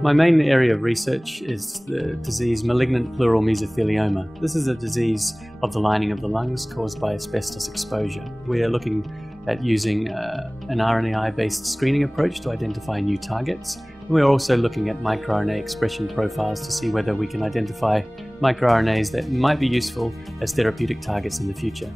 My main area of research is the disease malignant pleural mesothelioma. This is a disease of the lining of the lungs caused by asbestos exposure. We are looking at using uh, an RNAi based screening approach to identify new targets. We're also looking at microRNA expression profiles to see whether we can identify microRNAs that might be useful as therapeutic targets in the future.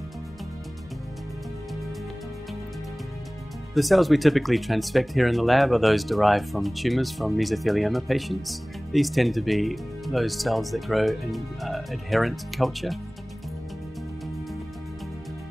The cells we typically transfect here in the lab are those derived from tumours from mesothelioma patients. These tend to be those cells that grow in uh, adherent culture.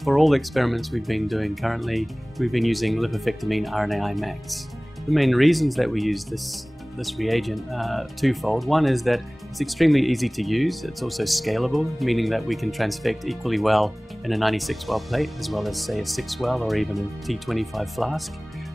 For all the experiments we've been doing currently, we've been using lipofectamine RNAiMAX. The main reasons that we use this, this reagent are twofold. One is that it's extremely easy to use. It's also scalable, meaning that we can transfect equally well in a 96 well plate as well as say a 6 well or even a T25 flask.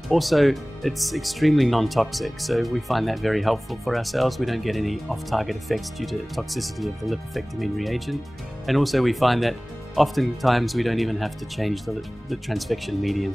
Also, it's extremely non-toxic, so we find that very helpful for ourselves. We don't get any off-target effects due to toxicity of the lipofectamine reagent. And also we find that oftentimes we don't even have to change the, the transfection medium.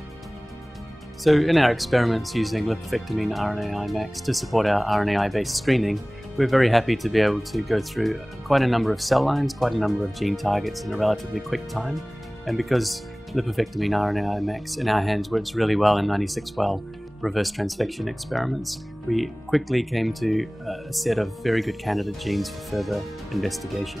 So in our experiments using lipofectamine RNAiMAX to support our RNAi-based screening, we're very happy to be able to go through quite a number of cell lines, quite a number of gene targets in a relatively quick time. And because lipofectamine RNAiMAX in our hands works really well in 96 well reverse transfection experiments, we quickly came to a set of very good candidate genes for further investigation.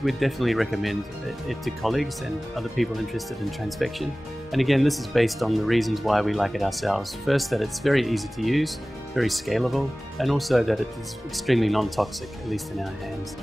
We'd definitely recommend it to colleagues and other people interested in transfection. And again, this is based on the reasons why we like it ourselves. First, that it's very easy to use, very scalable, and also that it is extremely non-toxic, at least in our hands.